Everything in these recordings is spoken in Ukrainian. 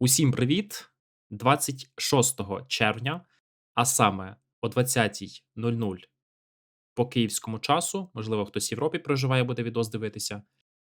Усім привіт! 26 червня, а саме о 20.00 по київському часу, можливо, хтось в Європі проживає, буде відос дивитися,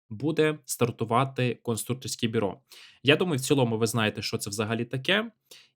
буде стартувати конструкторське бюро. Я думаю, в цілому ви знаєте, що це взагалі таке.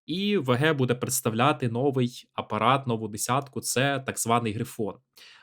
І ВГ буде представляти новий апарат, нову десятку. Це так званий Грифон.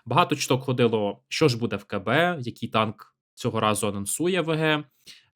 Багато чуток ходило, що ж буде в КБ, який танк цього разу анонсує ВГ.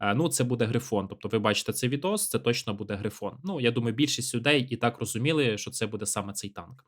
Е, Ну, це буде Грифон. Тобто, ви бачите цей відос, це точно буде Грифон. Ну, я думаю, більшість людей і так розуміли, що це буде саме цей танк.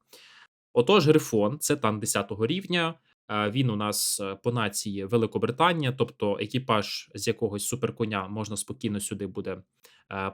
Отож, Грифон це танк 10 рівня. Е, Він у нас е, по нації Великобританія, тобто екіпаж з якогось суперконя можна спокійно сюди буде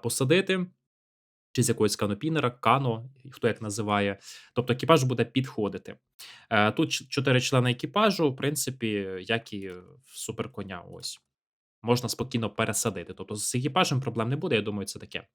посадити, чи з якогось канопінера, кано, хто як називає. Тобто екіпаж буде підходити. Тут чотири члени екіпажу, в принципі, як і суперконя. Ось можна спокійно пересадити. Тобто з екіпажем проблем не буде. Я думаю, це таке.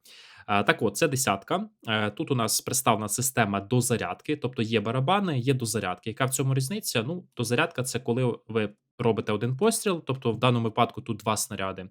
Так от, це десятка. Е, Тут у нас представлена система дозарядки, тобто є барабани, є дозарядки. Яка в цьому різниця? Ну, дозарядка це коли ви робите один постріл, тобто в даному випадку тут два снаряди.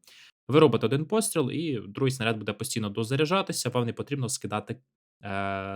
Ви робите один постріл, і другий снаряд буде постійно дозаряджатися. Вам не потрібно скидати е,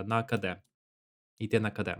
на КД. Йти на КД.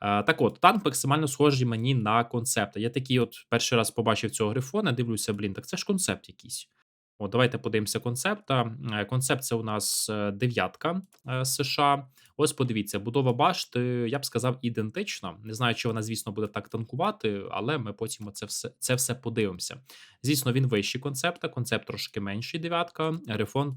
Е, так от, танк максимально схожий мені на концепт. Я такий от перший раз побачив цього грифона, дивлюся, блін, так це ж концепт якийсь. От, давайте подивимося концепта. Е, Концепт це у нас е, дев'ятка США. Ось подивіться, будова башти, я б сказав, ідентична. Не знаю, чи вона, звісно, буде так танкувати, але ми потім це все, це все подивимося. Звісно, він вищий концепта, концепт трошки менший дев'ятка, грифон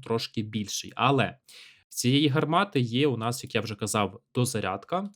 трошки більший. Але в цієї гармати є у нас, як я вже казав, дозарядка.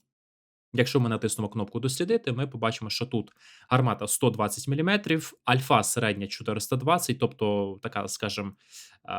Якщо ми натиснемо кнопку дослідити, ми побачимо, що тут гармата 120 мм, альфа середня 420, тобто така, скажімо,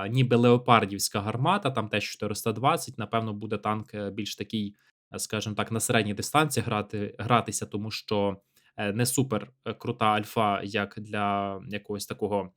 ніби леопардівська гармата, там теж 420. Напевно, буде танк е, більш такий, е, скажімо так, на середній дистанції грати, гратися, тому що е, не супер е, крута альфа, як для якогось такого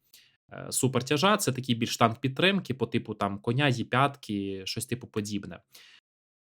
е, супертяжа. Це такий більш танк підтримки, по типу там коня, Є5, щось типу подібне.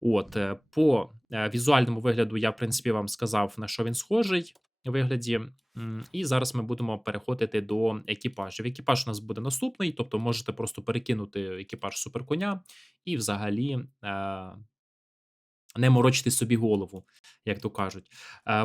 От, е, по, е, візуальному вигляду я, в принципі, вам сказав, на що він схожий вигляді. І зараз ми будемо переходити до екіпажів. Екіпаж у нас буде наступний, тобто можете просто перекинути екіпаж суперконя і взагалі е, не морочити собі голову, як то кажуть.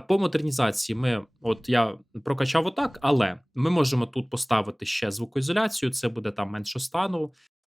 По модернізації ми, от я прокачав отак, але ми можемо тут поставити ще звукоізоляцію, це буде там менше стану.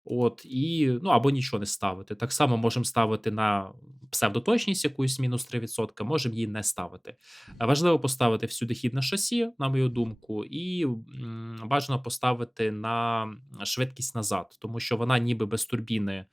От, і, ну, або нічого не ставити. Так само можемо ставити на псевдоточність якусь мінус 3%, можемо її не ставити. Е, Важливо поставити всюдихідне шасі, на мою думку, і м, бажано поставити на швидкість назад, тому що вона ніби без турбіни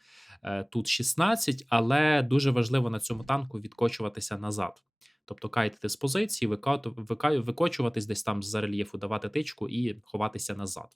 е, тут 16, але дуже важливо на цьому танку відкочуватися назад. Тобто кайтити з позиції, викату- вика- викочуватись десь там з рельєфу, давати тичку і ховатися назад.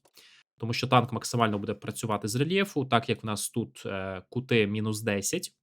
Тому що танк максимально буде працювати з рельєфу, так як в нас тут е, кути мінус 10.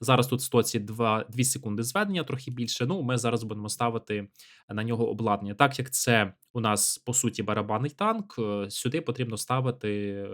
Зараз тут стоці 2, 2 секунди зведення, трохи більше. Ну, ми зараз будемо ставити на нього обладнання. Так як це у нас по суті барабанний танк, е, сюди потрібно ставити е,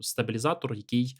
стабілізатор, який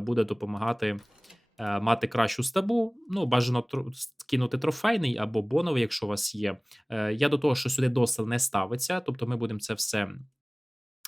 буде допомагати мати кращу стабу. Ну, бажано скинути трофейний або боновий, якщо у вас є. Я до того, що сюди досил не ставиться, тобто ми будемо це все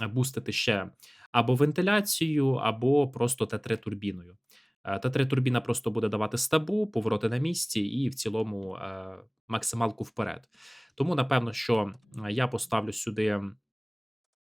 бустити ще або вентиляцією, або просто Т3 турбіною. Е, Т3 турбіна просто буде давати стабу, повороти на місці і в цілому е, максималку вперед. Тому, напевно, що е, я поставлю сюди,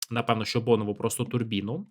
напевно, що бонову просто турбіну.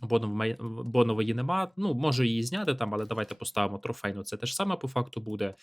Бонової бонової нема. Ну, можу її зняти там, але давайте поставимо трофейну. Це те ж саме по факту буде.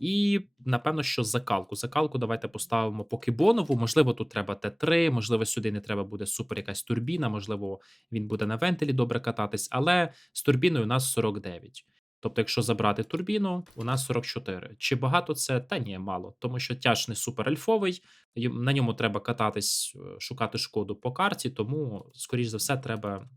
І напевно, що закалку. Закалку давайте поставимо поки бонову. Можливо, тут треба Т3, можливо, сюди не треба буде супер якась турбіна, можливо, він буде на вентилі добре кататись, але з турбіною у нас 49. Тобто, якщо забрати турбіну, у нас 44. Чи багато це? Та ні, мало, тому що тяж не супер альфовий, на ньому треба кататись, е, шукати шкоду по карті, тому, скоріш за все, треба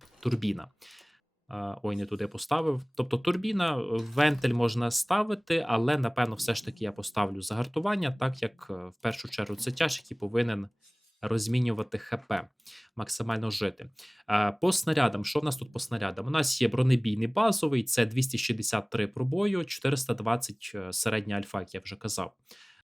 турбіна. Ой, не туди поставив. Тобто турбіна, е, вентиль можна ставити, але напевно, все ж таки я поставлю загартування, так як е, в першу чергу це тяж, який повинен розмінювати ХП, максимально жити. По снарядам, що в нас тут по снарядам? У нас є бронебійний базовий, це 263 пробою, 420 е, середня альфа, як я вже казав.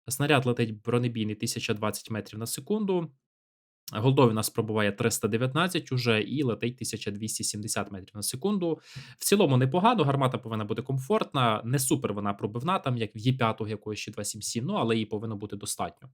Снаряд летить бронебійний 1020 метрів на секунду. Голдові у нас пробуває 319 уже і летить 1270 метрів на секунду. В цілому непогано, гармата повинна бути комфортна, не супер вона пробивна, там як в Є5 якоїсь ще 277, ну але їй повинно бути достатньо.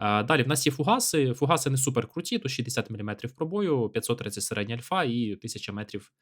Е, Далі в нас є фугаси. Фугаси не супер круті, то 60 мм пробою, 530 середня альфа і 1000 метрів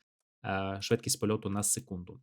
е, швидкість польоту на секунду.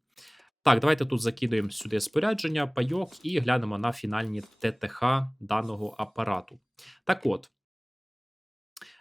Так, давайте тут закидуємо сюди спорядження, пайок і глянемо на фінальні ТТХ даного апарату. Так от.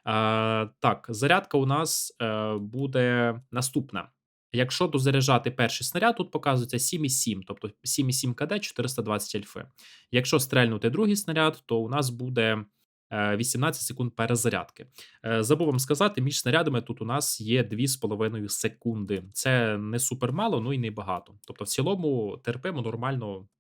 Е, так, зарядка у нас буде наступна. Якщо дозаряджати перший снаряд, тут показується 7,7, тобто 7,7 КД 420 альфи. Якщо стрельнути другий снаряд, то у нас буде е, 18 секунд перезарядки. Е, Забув вам сказати, між снарядами тут у нас є 2,5 секунди. Це не супер мало, ну і не багато. Тобто, в цілому терпимо нормально,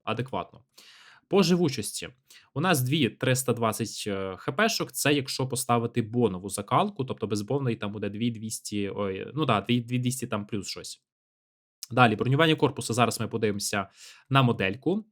адекватно. По живучості. У нас дві 320 е, хпшок. Це якщо поставити бонову закалку, тобто без бонної там буде 2200, ой, ну да, 2200 там плюс щось. Далі, бронювання корпусу. Зараз ми подивимося на модельку.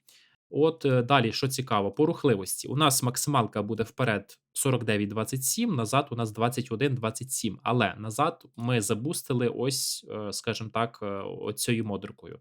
От е, далі, що цікаво, по рухливості. У нас максималка буде вперед 49,27, назад у нас 21,27. Але назад ми забустили ось, е, скажімо так, оцією модеркою.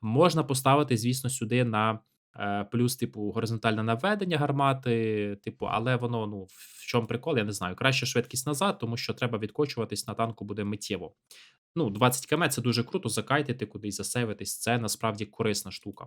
Можна поставити, звісно, сюди на плюс, типу, горизонтальне наведення гармати, типу, але воно, ну, в чому прикол, я не знаю. Краще швидкість назад, тому що треба відкочуватись на танку буде миттєво. Ну, 20 км це дуже круто, закайтити кудись, засейвитись. Це насправді корисна штука.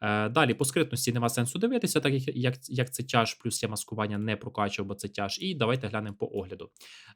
Е, далі, по скритності нема сенсу дивитися, так як, як, як це тяж, плюс я маскування не прокачував, бо це тяж. І давайте глянемо по огляду.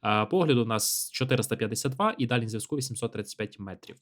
Е, по огляду у нас 452 і далі зв'язку 835 метрів.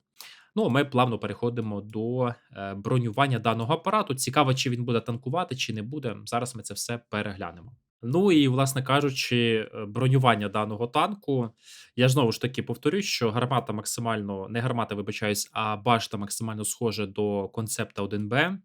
Ну, ми плавно переходимо до е, бронювання даного апарату. Цікаво, чи він буде танкувати, чи не буде. Зараз ми це все переглянемо. Ну і, власне кажучи, е, бронювання даного танку. Я ж знову ж таки повторюсь, що гармата максимально, не гармата, вибачаюсь, а башта максимально схожа до концепта 1Б.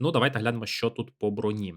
Ну, давайте глянемо, що тут по броні.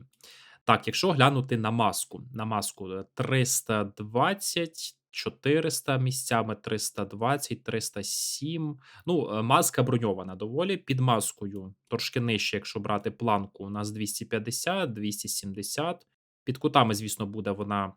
Так, якщо глянути на маску, на маску е, 320, 400 місцями, 320, 307. Ну, е, маска броньована доволі. Під маскою трошки нижче, якщо брати планку, у нас 250, 270. Під кутами, звісно, буде вона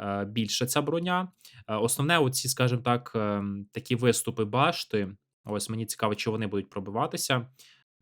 е, більше ця броня. Е, Основне, оці, скажімо так, ем, такі виступи башти. Ось мені цікаво, чи вони будуть пробиватися.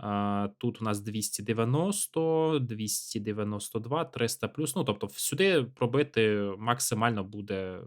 Е, Тут у нас 290, 292, 300 плюс. Ну, тобто, сюди пробити максимально буде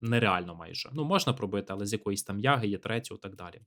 нереально майже. Ну, можна пробити, але з якоїсь там яги, є третю і так далі.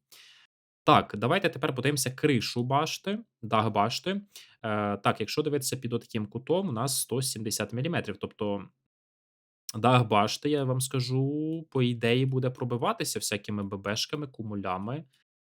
Так, давайте тепер подивимося кришу башти, дах башти. Е, так, якщо дивитися під таким кутом, у нас 170 мм. Тобто дах башти, я вам скажу, по ідеї буде пробиватися всякими ББшками, кумулями.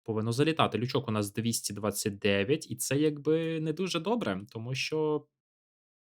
Повинно залітати. Лючок у нас 229, і це якби не дуже добре, тому що,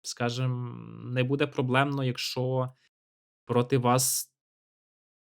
скажімо, не буде проблемно, якщо проти вас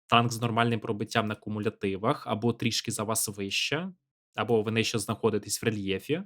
танк з нормальним пробиттям на кумулятивах, або трішки за вас вище, або ви нижче знаходитесь в рельєфі.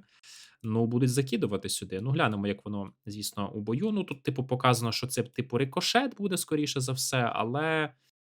Ну, будуть закидувати сюди. Ну, глянемо, як воно, звісно, у бою. Ну, тут, типу, показано, що це, типу, рикошет буде, скоріше за все, але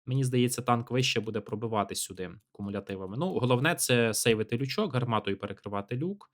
мені здається, танк вище буде пробивати сюди кумулятивами. Ну, головне це сейвити лючок, гарматою перекривати люк.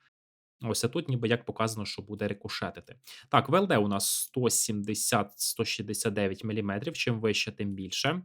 Ось а тут, ніби як показано, що буде рикошетити. Так, ВЛД у нас 170-169 мм. Чим вище, тим більше.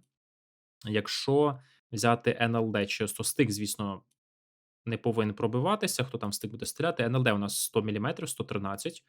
Якщо взяти НЛД, чисто стик, звісно, не повинен пробиватися. Хто там стик буде стріляти? НЛД у нас 100 мм, 113.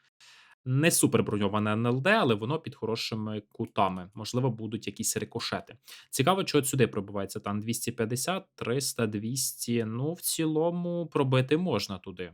Не супер броньоване НЛД, але воно під хорошими кутами. Можливо, будуть якісь рикошети. Цікаво, от сюди пробивається там 250, 300, 200. Ну, в цілому, пробити можна туди. Е,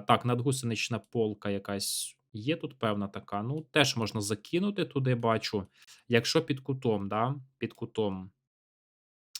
так, надгусенична полка якась є тут певна така. Ну, теж можна закинути туди, бачу. Якщо під кутом, да, під кутом.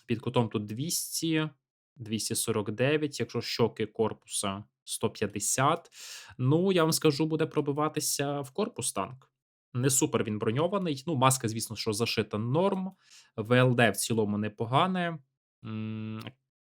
Під кутом тут 200, 249, якщо щоки корпуса 150. Ну, я вам скажу, буде пробиватися в корпус танк. Не супер він броньований. Ну, маска, звісно, що зашита норм. ВЛД в цілому непогане.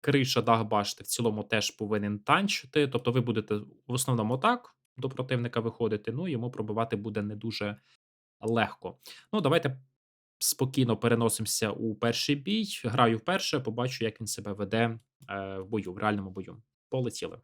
Криша дах башти в цілому теж повинен танчити. Тобто, ви будете в основному так до противника виходити. Ну, йому пробивати буде не дуже легко. Ну, давайте спокійно переносимося у перший бій. Граю вперше, побачу, як він себе веде е, в бою, в реальному бою. Полетіли.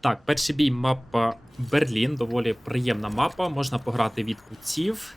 Так, перший бій мапа Берлін. Доволі приємна мапа. Можна пограти від кутів.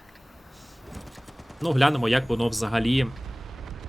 Ну, глянемо, як воно взагалі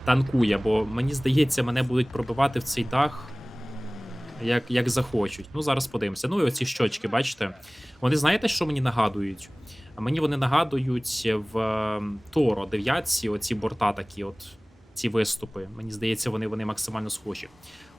танкує, бо мені здається, мене будуть пробивати в цей дах. Як, як захочуть. Ну, зараз подивимося. Ну і оці щочки, бачите? Вони знаєте, що мені нагадують? А мені вони нагадують в е, Торо дев'ятці, оці борта такі, от ці виступи. Мені здається, вони, вони максимально схожі.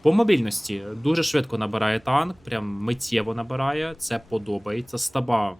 По мобільності дуже швидко набирає танк, прям миттєво набирає. Це подобається. Стаба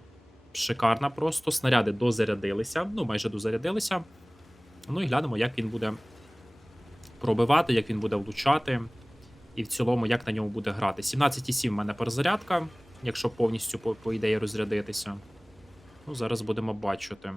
шикарна просто. Снаряди дозарядилися, ну майже дозарядилися. Ну і глянемо, як він буде пробивати, як він буде влучати. І в цілому, як на ньому буде грати. 17,7 в мене перезарядка, якщо повністю по, по ідеї розрядитися. Ну, зараз будемо бачити.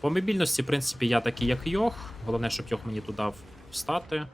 По мобільності, в принципі, я такий, як Йох. Головне, щоб Йох мені туди встати.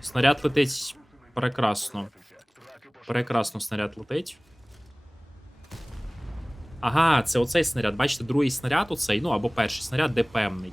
Снаряд летить прекрасно. Прекрасно снаряд летить. Ага, це оцей снаряд. Бачите, другий снаряд оцей, ну або перший снаряд ДПМний.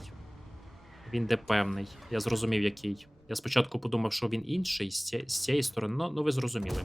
Він ДПМний. Я зрозумів, який. Я спочатку подумав, що він інший з, ці, з цієї сторони. Ну, ну ви зрозуміли.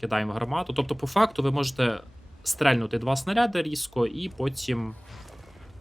Кидаємо гармату. Тобто, по факту, ви можете стрельнути два снаряди різко і потім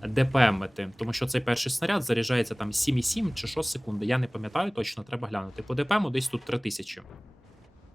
ДПМити. Тому що цей перший снаряд заряджається там 7,7 чи 6 секунди. Я не пам'ятаю точно, треба глянути. По ДПМу десь тут 3000.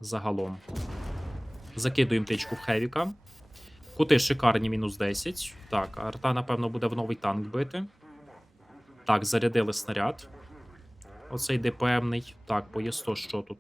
Загалом. Закидуємо тичку в Хевіка. Кути шикарні, мінус 10. Так, арта, напевно, буде в новий танк бити. Так, зарядили снаряд. Оцей ДПМний. Так, по Є100 що тут?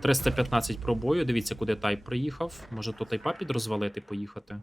315 пробою. Дивіться, куди тайп приїхав. Може то тайпа підрозвалити поїхати.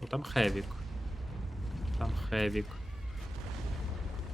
Ну там Хевік. Там Хевік.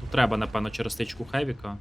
Ну, треба, напевно, через тичку Хевіка.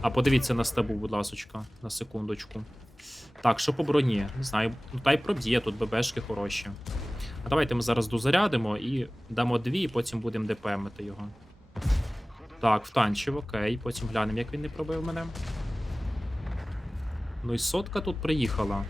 А подивіться на стабу, будь ласочка, на секундочку. Так, що по броні? Не знаю. Ну, тайп проб'є, тут ББшки хороші. А давайте ми зараз дозарядимо і дамо дві, і потім будемо ДПМити його. Так, втанчив, окей. Потім глянемо, як він не пробив мене. Ну і сотка тут приїхала.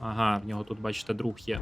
Ага, в нього тут, бачите, друг є.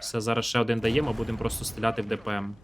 Все, зараз ще один даємо, будемо просто стріляти в ДПМ.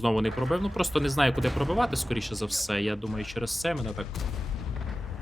Знову не пробив. Ну просто не знаю, куди пробивати, скоріше за все. Я думаю, через це мене так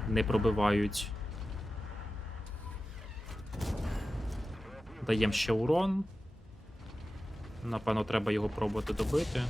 не пробивають. Даємо ще урон. Напевно, треба його пробувати добити.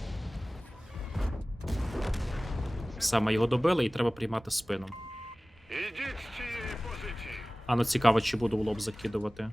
Саме його добили і треба приймати спину. Ідіть з цієї позиції. А ну цікаво, чи буду в лоб закидувати.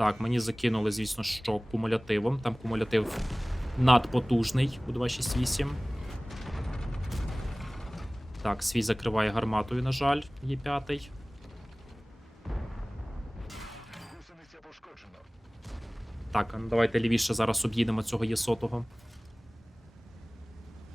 Так, мені закинули, звісно, що кумулятивом. Там кумулятив надпотужний у 268. Так, свій закриває гарматою, на жаль, є п'ятий. Так, ну давайте лівіше зараз об'їдемо цього єсотого.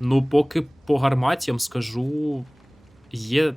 Ну, поки по гарматіям скажу. Є,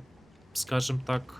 скажімо так.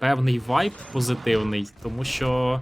Певний вайб позитивний, тому що.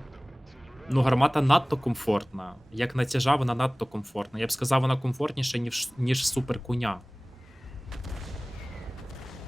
Ну, гармата надто комфортна. Як натяжа, вона надто комфортна. Я б сказав, вона комфортніша, ніж, ніж суперкуня.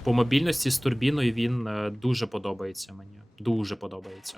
По мобільності з турбіною він е, дуже подобається мені. Дуже подобається.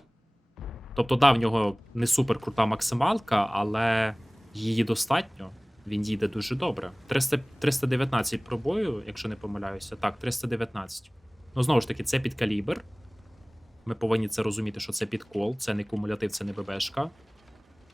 Тобто, да, в нього не супер крута максималка, але її достатньо. Він їде дуже добре. 300, 319 пробою, якщо не помиляюся. Так, 319. Ну, знову ж таки, це під калібр. Ми повинні це розуміти, що це підкол, це не кумулятив, це не ББшка.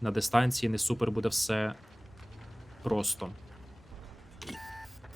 На дистанції не супер буде все просто.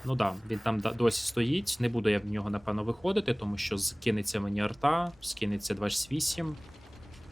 Ну да, він там досі стоїть. Не буду я в нього, напевно, виходити, тому що скинеться мені арта, скинеться 28.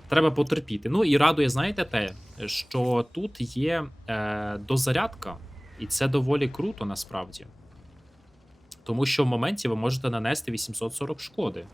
Треба потерпіти. Ну і радує, знаєте те, що тут є е, дозарядка, і це доволі круто насправді. Тому що в моменті ви можете нанести 840 шкоди.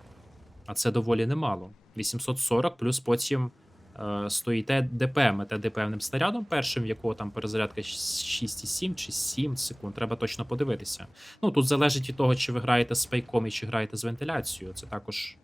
А це доволі немало. 840 плюс потім е, стоїте ДПМ, те ДПМним снарядом першим, в якого там перезарядка 6,7 чи 7 секунд. Треба точно подивитися. Ну тут залежить від того, чи ви граєте з фейком і чи граєте з вентиляцією. Це також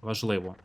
важливо.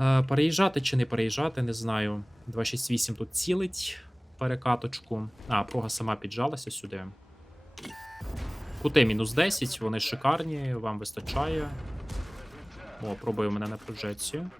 Е, переїжджати чи не переїжджати, не знаю. 268 тут цілить перекаточку. А, прога сама піджалася сюди. Кути мінус 10, вони шикарні, вам вистачає. О, пробує мене на. Викрутиться.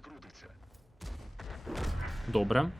Добре.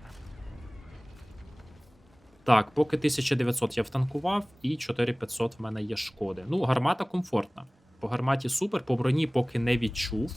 Так, поки 1900 я втанкував, і 4500 в мене є шкоди. Ну, гармата комфортна. По гарматі супер, по броні поки не відчув.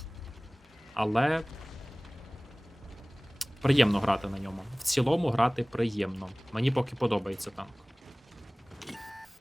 Але приємно грати на ньому. В цілому грати приємно. Мені поки подобається танк.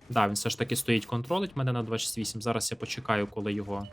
Да, він все ж таки стоїть контролить мене на 268. Зараз я почекаю, коли його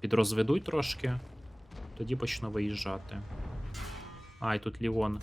підрозведуть трошки. Тоді почну виїжджати. Ай, тут Ліон.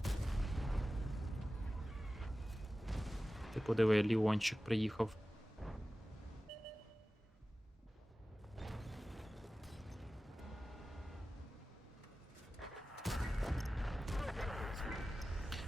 Ти подиви, Ліончик приїхав.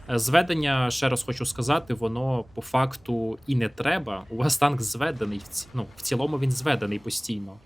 Е, Зведення, ще раз хочу сказати, воно по факту і не треба. У вас танк зведений. Ну, в цілому він зведений постійно.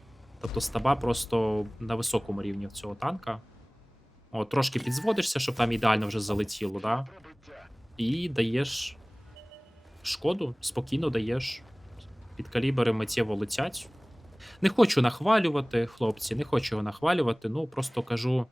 Тобто стаба просто на високому рівні цього танка. О, трошки підзводишся, щоб там ідеально вже залетіло, да? І даєш шкоду, спокійно даєш. Під калібри миттєво летять. Не хочу нахвалювати, хлопці, не хочу його нахвалювати. Ну, просто кажу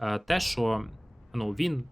е, те, що ну, він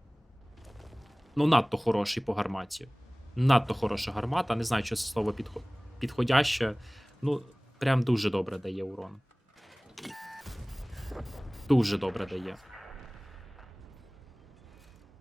ну, надто хороший по гарматі. Надто хороша гармата. Не знаю, чи це слово підходяще. Ну, прям дуже добре дає урон. Дуже добре дає.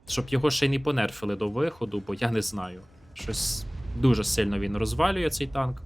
Щоб його ще й не понерфили до виходу, бо я не знаю. Щось дуже сильно він розвалює цей танк.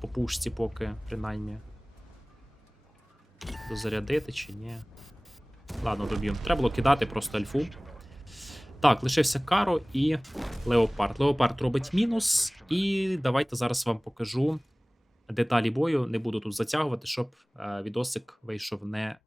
По пушці поки, принаймні. Дозарядити чи ні. Ладно, доб'ю. Треба було кидати просто альфу. Так, лишився Каро і Леопард. Леопард робить мінус. І давайте зараз вам покажу деталі бою. Не буду тут затягувати, щоб е, відосик вийшов не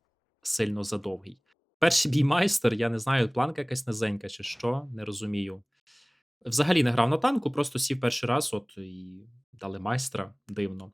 сильно задовгий. Перший бій майстер, я не знаю, планка якась низенька чи що, не розумію. Взагалі не грав на танку, просто сів перший раз, от і дали майстра. Дивно.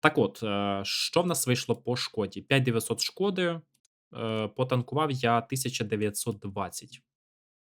Так от, е, що в нас вийшло по шкоді? 5900 шкоди. е, Потанкував я 1920.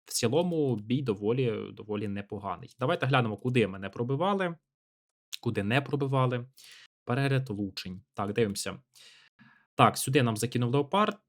В цілому бій доволі, доволі непоганий. Давайте глянемо, куди мене пробивали, куди не пробивали. Перегляд влучень. Так, дивимося. Так, сюди нам закинув Леопард.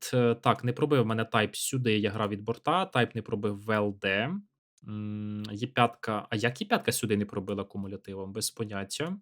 Так, не пробив мене тайп сюди, я грав від борта. Тайп не пробив ВЛД. М, Є п'ятка. А як і п'ятка сюди не пробила кумулятивом? Без поняття.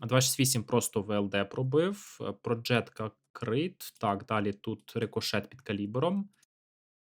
268 просто ВЛД пробив. Е, Проджетка крит. Так, далі тут рикошет під калібром.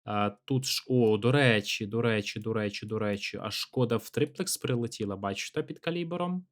Е, Тут ж, о, до речі, до речі, до речі, до речі, а шкода в триплекс прилетіла, бачите, під калібром.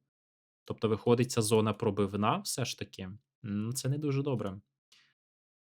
Тобто, виходить, ця зона пробивна все ж таки. Це не дуже добре.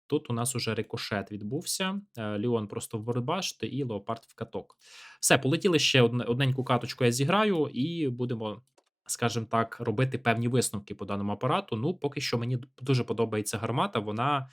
Тут у нас уже рикошет відбувся. Е, Ліон просто в боротбашти і леопард в каток. Все, полетіли ще одне, одненьку каточку. Я зіграю, і будемо, скажімо так, робити певні висновки по даному апарату. Ну, поки що мені дуже подобається гармата. Вона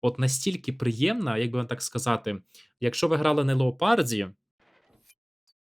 от настільки приємна, як би вам так сказати, якщо ви грали на леопарді,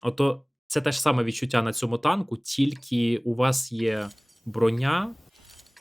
ото це те ж саме відчуття на цьому танку, тільки у вас є броня,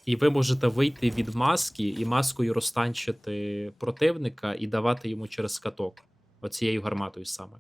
і ви можете вийти від маски і маскою розтанчити противника і давати йому через каток. Оцією гарматою саме.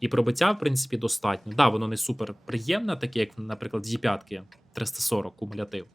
І пробиття, в принципі, достатньо. Да, воно не супер приємне, таке, як, наприклад, зі 5 340 кумулятив.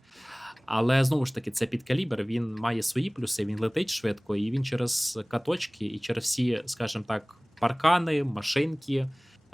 Але знову ж таки, це підкалібр, він має свої плюси, він летить швидко, і він через каточки і через всі, скажімо так, паркани, машинки,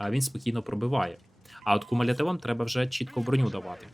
він спокійно пробиває. А от кумулятивам треба вже чітко броню давати.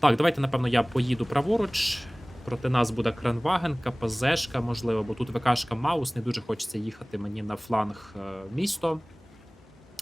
Так, давайте, напевно, я поїду праворуч. Проти нас буде кранваген, КПЗшка, можливо, бо тут ВКшка Маус, не дуже хочеться їхати мені на фланг е, місто.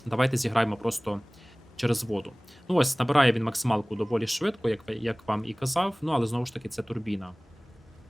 Давайте зіграємо просто через воду. Ну ось, набирає він максималку доволі швидко, як, як вам і казав. Ну, але знову ж таки, це турбіна.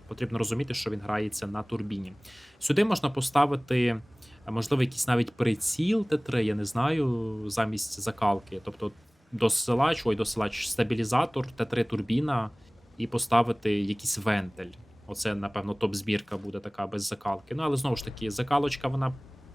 Потрібно розуміти, що він грається на турбіні. Сюди можна поставити, можливо, якийсь навіть приціл Т3, я не знаю, замість закалки. Тобто досилач, ой, досилач, стабілізатор, Т3 турбіна, і поставити якийсь вентиль. Оце, напевно, топ-збірка буде така без закалки. Ну, але знову ж таки, закалочка вона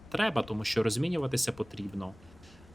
треба, тому що розмінюватися потрібно.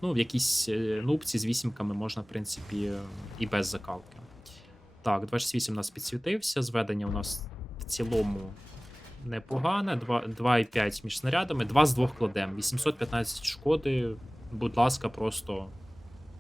Ну, в якійсь е, нубці з вісімками можна, в принципі, і без закалки. Так, 28 у нас підсвітився. Зведення у нас в цілому непогане. 2,5 між снарядами, 2 з 2 кладем. 815 шкоди. Будь ласка, просто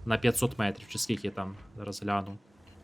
на 500 метрів, чи скільки там зараз гляну.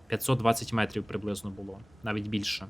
520 метрів приблизно було, навіть більше.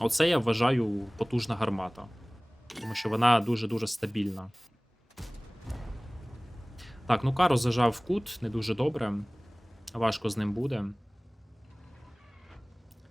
Оце я вважаю потужна гармата. Тому що вона дуже-дуже стабільна. Так, ну Каро зажав кут, не дуже добре. Важко з ним буде.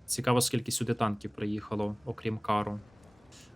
Цікаво, скільки сюди танків приїхало, окрім Кару.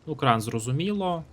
Ну, кран зрозуміло.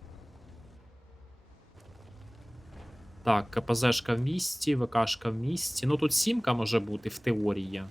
Так, КПЗшка в місті, ВКшка в місті. Ну тут сімка може бути в теорії.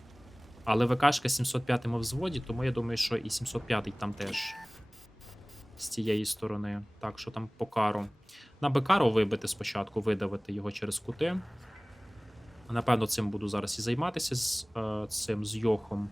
Але ВКшка 705 в взводі, тому я думаю, що і 705 там теж. З цієї сторони. Так, що там по кару. На Бекаро вибити спочатку, видавити його через кути. Напевно, цим буду зараз і займатися з е, цим з Йохом.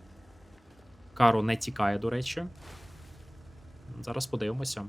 Каро не тікає, до речі. Зараз подивимося.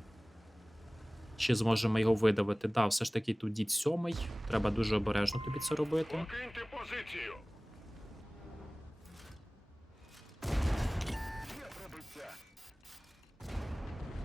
Чи зможемо його видавити? Да, все ж таки тут дід сьомий. Треба дуже обережно тобі це робити. Покиньте позицію.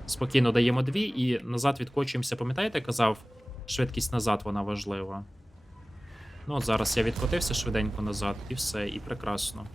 Спокійно даємо дві і назад відкочуємося. Пам'ятаєте, я казав, швидкість назад вона важлива. Ну, от зараз я відкотився швиденько назад, і все, і прекрасно.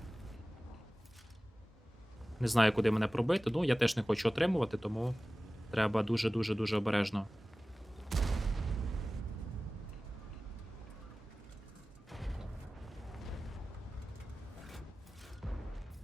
Не знаю, куди мене пробити. Ну, я теж не хочу отримувати, тому треба дуже-дуже дуже обережно.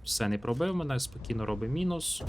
Все, не пробив мене, спокійно робить мінус.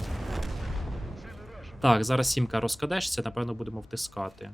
Так, зараз сімка розкадешся, напевно, будемо втискати.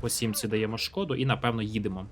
По сімці даємо шкоду і, напевно, їдемо.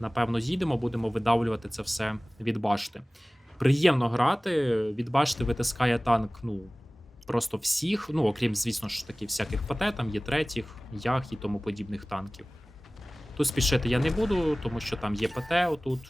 Напевно, їдемо, будемо видавлювати це все від башти. Приємно грати. Від башти витискає танк, ну, просто всіх. Ну, окрім, звісно ж, таки, всяких ПТ, там є третіх, ях і тому подібних танків. Тут спішити я не буду, тому що там є ПТ отут.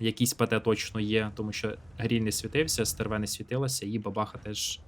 Якийсь ПТ точно є, тому що гріль не світився, стерве не світилася, і бабаха теж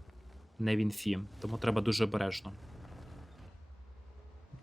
не в інфі. Тому треба дуже обережно.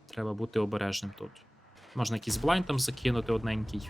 Треба бути обережним тут. Можна якийсь блайн там закинути одненький.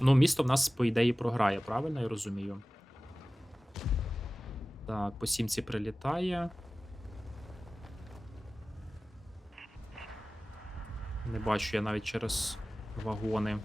Ну, місто в нас, по ідеї, програє, правильно я розумію? Так, по сімці прилітає. Не бачу я навіть через вагони.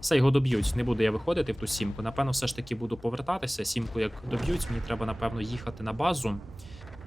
Все, його доб'ють. Не буду я виходити в ту сімку. Напевно, все ж таки буду повертатися. Сімку як доб'ють, мені треба, напевно, їхати на базу.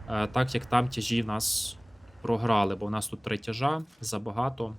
Е, так як там тяжі нас програли, бо в нас тут три тяжа, забагато.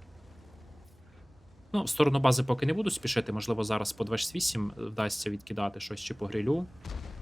Ну, в сторону бази поки не буду спішити. Можливо, зараз по 28 вдасться відкидати щось чи по грилю,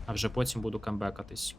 а вже потім буду камбекатись.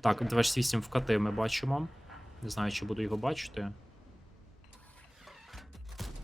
Так, 28 вкати ми бачимо. Не знаю, чи буду його бачити.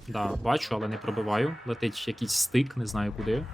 Да, бачу, але не пробиваю. Летить якийсь стик, не знаю куди.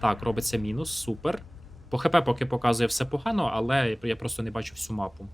Так, робиться мінус, супер. По ХП поки показує все погано, але я просто не бачу всю мапу.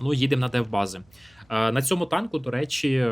Ну, їдемо на девбази. Е, на цьому танку, до речі,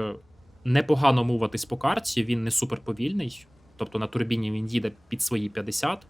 непогано муватись по карті, він не супер повільний. Тобто на турбіні він їде під свої 50.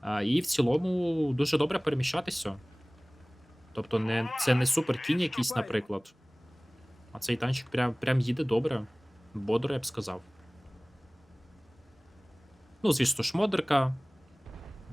А, і в цілому дуже добре переміщатися. Тобто, не, це не супер кінь якийсь, наприклад. А цей танчик прям, прям їде добре. Бодро, я б сказав. Ну, звісно ж, модерка.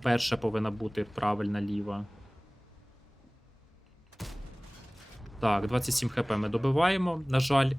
Перша повинна бути правильна ліва. Так, 27 хп ми добиваємо, на жаль.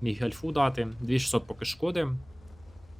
Міг альфу дати. 2600 поки шкоди.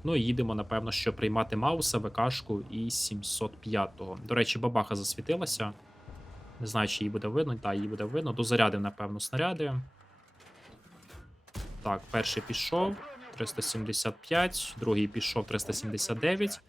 Ну і їдемо, напевно, що приймати Мауса, ВКшку і 705-го. До речі, бабаха засвітилася. Не знаю, чи її буде видно. Так, її буде видно. Дозарядив, напевно, снаряди. Так, перший пішов. 375, другий пішов 379.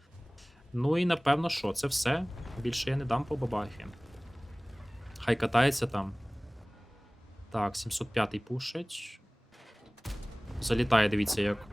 Ну і напевно, що, це все. Більше я не дам по бабахі. Хай катається там. Так, 705-й пушить. Залітає, дивіться, як.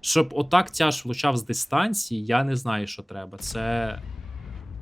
Щоб отак тяж влучав з дистанції, я не знаю, що треба. Це.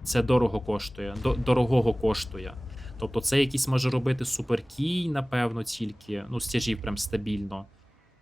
Це дорого коштує. До, дорогого коштує. Тобто, це якийсь може робити суперкій, напевно, тільки. Ну, з прям стабільно.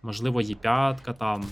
Можливо, є п'ятка там.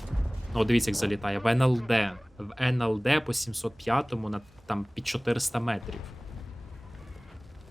Ну, дивіться, як залітає. В НЛД. В НЛД по 705-му на там під 400 метрів.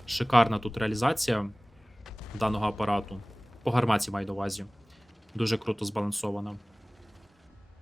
Шикарна тут реалізація даного апарату. По гарматі маю на увазі. Дуже круто збалансована.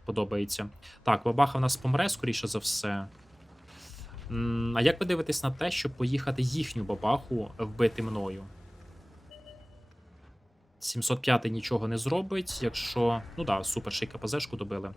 Подобається. Так, Бабаха в нас помре, скоріше за все. А як ви дивитесь на те, щоб поїхати їхню бабаху вбити мною? 705 нічого не зробить, якщо. Ну да, супер, ще й КПЗшку добили.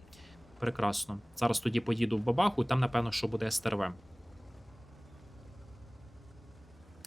Прекрасно. Зараз тоді поїду в бабаху, і там, напевно, що буде СТРВ.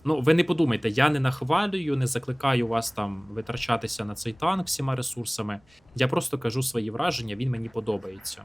Ну, ви не подумайте, я не нахвалюю, не закликаю вас там витрачатися на цей танк всіма ресурсами. Я просто кажу свої враження, він мені подобається.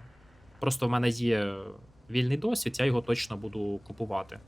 Просто в мене є вільний досвід, я його точно буду купувати.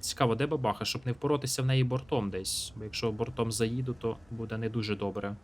Цікаво, де бабаха, щоб не впоротися в неї бортом десь. Бо якщо бортом заїду, то буде не дуже добре.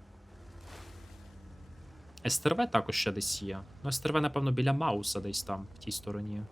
СТРВ також ще десь є. Ну, СТРВ, напевно, біля Мауса десь там, в тій стороні.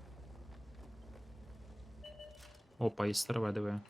Опа, СТРВ, диви.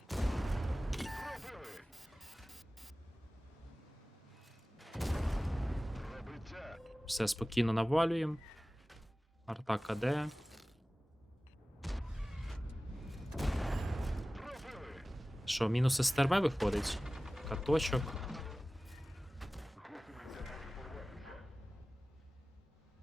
Все спокійно навалюємо. Арта КД. Що, мінус СТРВ виходить? Каточок.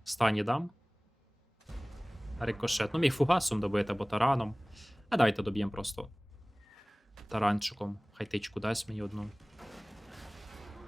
Стані дам. Рикошет. Ну, міг фугасом добити або тараном. А давайте доб'ємо просто. Таранчиком. Хай тичку дасть мені одну.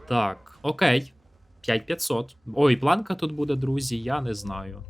Так, окей. 5500. Ой, планка тут буде, друзі, я не знаю.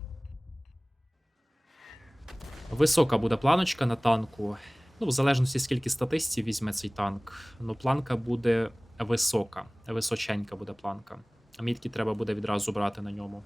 Висока буде планочка на танку. Ну, в залежності, скільки статистів візьме цей танк. Ну, планка буде висока. Височенька буде планка. А мітки треба буде відразу брати на ньому.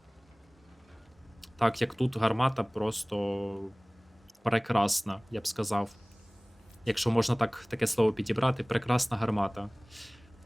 Так, як тут гармата просто прекрасна, я б сказав. Якщо можна так таке слово підібрати, прекрасна гармата.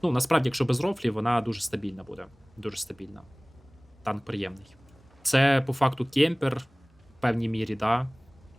Ну, насправді, якщо без рофлів, вона дуже стабільна буде. Дуже стабільна. Танк приємний. Це по факту кемпер в певній мірі, да.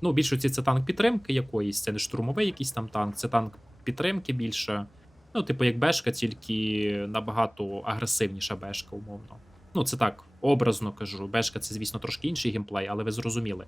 Ну, більшості це танк підтримки якоїсь, це не штурмовий якийсь там танк, це танк підтримки більше. Ну, типу, як бешка, тільки набагато агресивніша бешка, умовно. Ну, це так, образно кажу. Бешка це, звісно, трошки інший геймплей, але ви зрозуміли.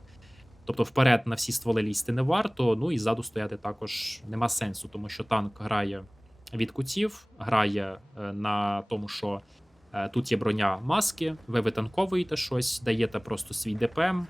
Тобто вперед на всі стволи лізти не варто, ну і ззаду стояти також нема сенсу, тому що танк грає від кутів, грає е, на тому, що е, тут є броня маски, ви витанковуєте щось, даєте просто свій ДПМ,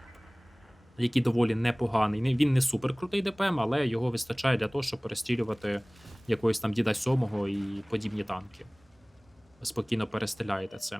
який доволі непоганий. Він не супер крутий ДПМ, але його вистачає для того, щоб перестрілювати якогось там діда сьомого і подібні танки. Спокійно перестріляєте це.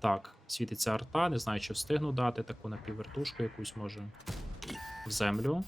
Так, світиться арта, не знаю, чи встигну дати таку напіввертушку якусь може в землю.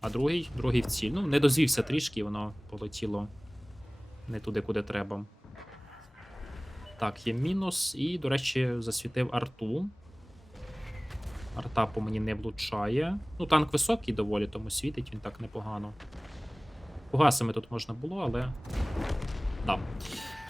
А другий, другий в ціль. Ну, не дозвівся трішки, воно полетіло не туди, куди треба. Так, є мінус. І, до речі, засвітив арту. Арта по мені не влучає. Ну, танк високий доволі, тому світить він так непогано. Фугасами тут можна було, але. Да.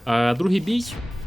Е, другий бій.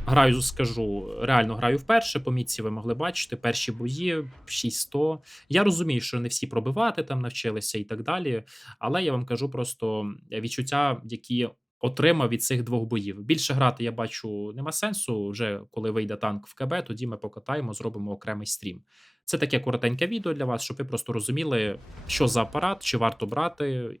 Граю, скажу, реально граю вперше. По мітці ви могли бачити. Перші бої 600. Я розумію, що не всі пробивати там навчилися і так далі. Але я вам кажу просто відчуття, які отримав від цих двох боїв. Більше грати я бачу нема сенсу. Вже коли вийде танк в КБ, тоді ми покатаємо, зробимо окремий стрім. Це таке коротеньке відео для вас, щоб ви просто розуміли, що за апарат, чи варто брати,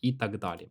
і так далі.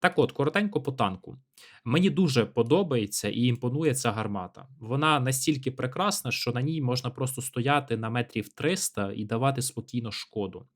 Так от, коротенько по танку. Мені дуже подобається і імпонує ця гармата. Вона настільки прекрасна, що на ній можна просто стояти на метрів 300 і давати спокійно шкоду.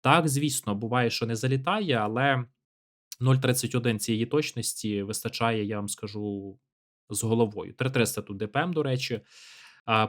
Так, звісно, буває, що не залітає, але 0,31 цієї точності вистачає, я вам скажу, з головою. 3300 тут ДПМ, до речі.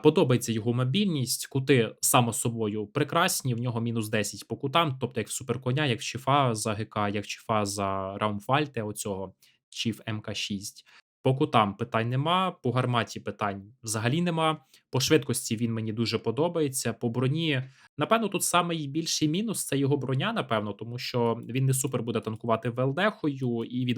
Подобається його мобільність, кути само собою прекрасні. В нього мінус 10 по кутам, тобто як в суперконя, як в Чіфа за ГК, як Чіфа за Раумфальте, оцього Чіф МК6. По кутам питань нема, по гарматі питань взагалі нема. По швидкості він мені дуже подобається. По броні, напевно, тут найбільший мінус це його броня, напевно, тому що він не супер буде танкувати ВЛД-хою і від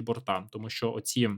борта, тому що оці,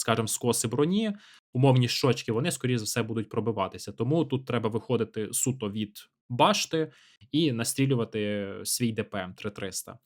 скажімо, скоси броні, умовні щочки, вони, скоріше за все, будуть пробиватися. Тому тут треба виходити суто від башти і настрілювати свій ДПМ 3300.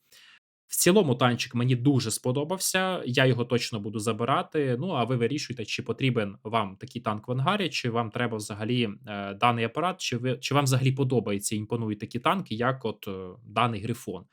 В цілому танчик мені дуже сподобався. Я його точно буду забирати. Ну а ви вирішуйте, чи потрібен вам такий танк в ангарі, чи вам треба взагалі е, даний апарат, чи ви чи вам взагалі подобається імпонують такі танки, як от е, даний грифон.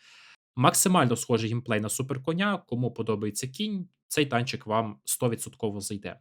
Максимально схожий геймплей на суперконя. Кому подобається кінь, цей танчик вам 100% зайде.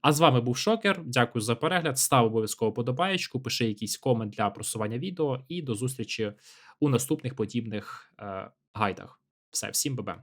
А з вами був Шокер. Дякую за перегляд. Став обов'язково подобаєчку, пиши якийсь комент для просування відео, і до зустрічі у наступних подібних е, гайдах. Все, всім бебе.